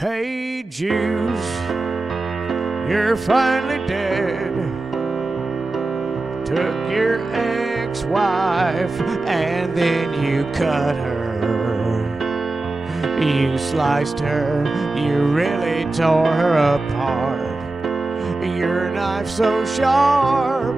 Hey, Juice, you're finally dead. Took your ex wife and then you cut her. You sliced her, you really tore her apart. Your knife so sharp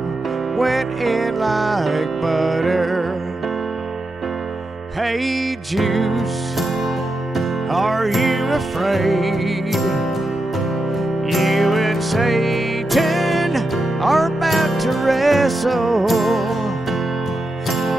went in like butter. Hey, Juice, are you afraid? You and Satan are about to wrestle.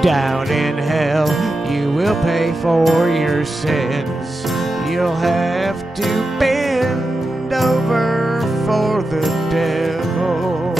Down in hell, you will pay for your sins. You'll have to bend over for the devil.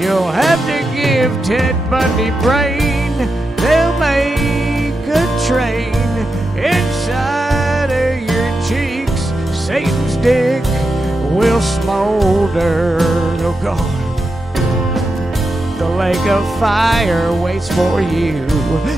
You'll have to give Ted Bundy brain. They'll make a train inside of your cheeks. Satan's dick will smolder. Oh God. The lake of fire waits for you.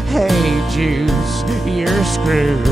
Hey, Juice, you're screwed.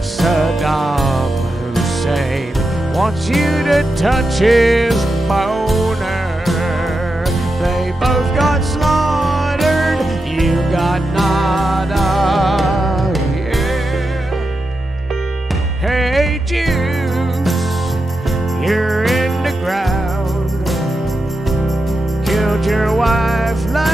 Saddam Hussein wants you to touch his boner.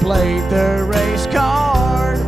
Played the race card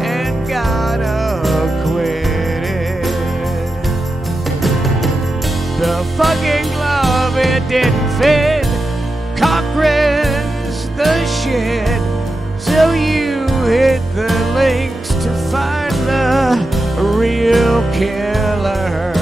and got acquitted. The fucking glove, it didn't fit. Cochran's the shit. So you hit the links to find the real killer.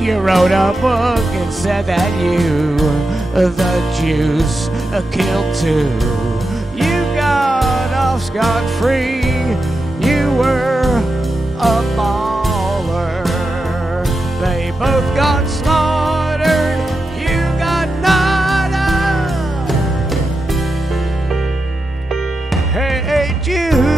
You wrote a book and said that you, the Jews, are killed too. You got off scot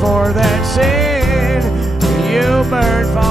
for that sin, you burn forever,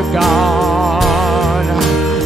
gone.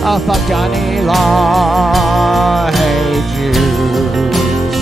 Oh, fuck Johnny Law. Hey, Juice.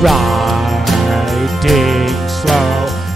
Riding slow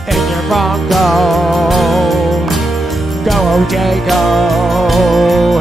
in your Bronco. Go, OJ, go.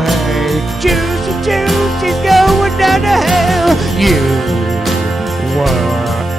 Hey, Juicy Juice is going down to hell. You were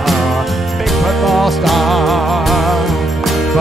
a big football star,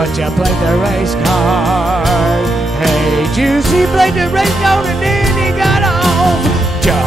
but you played the race card. Hey, Juicy played the race card and then he got off. Judgito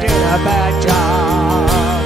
did a bad job.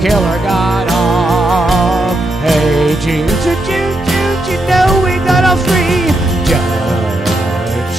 Killer got off. Hey, Juice, Juice, you know we got off free. Judgito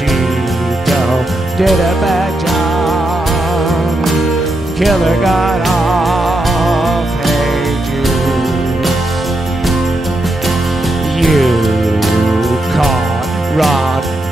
did a bad job. Killer got off.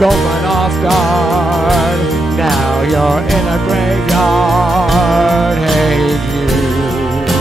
Ron Goldman off guard. Now you're in a graveyard. Hey, Juice.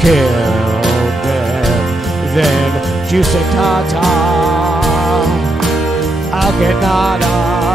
Kill them, then juice a tata. I'll get nada.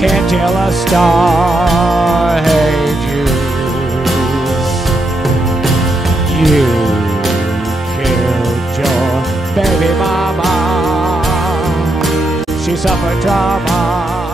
Kill a star. Hey Juice, you killed your baby mama. She suffered trauma.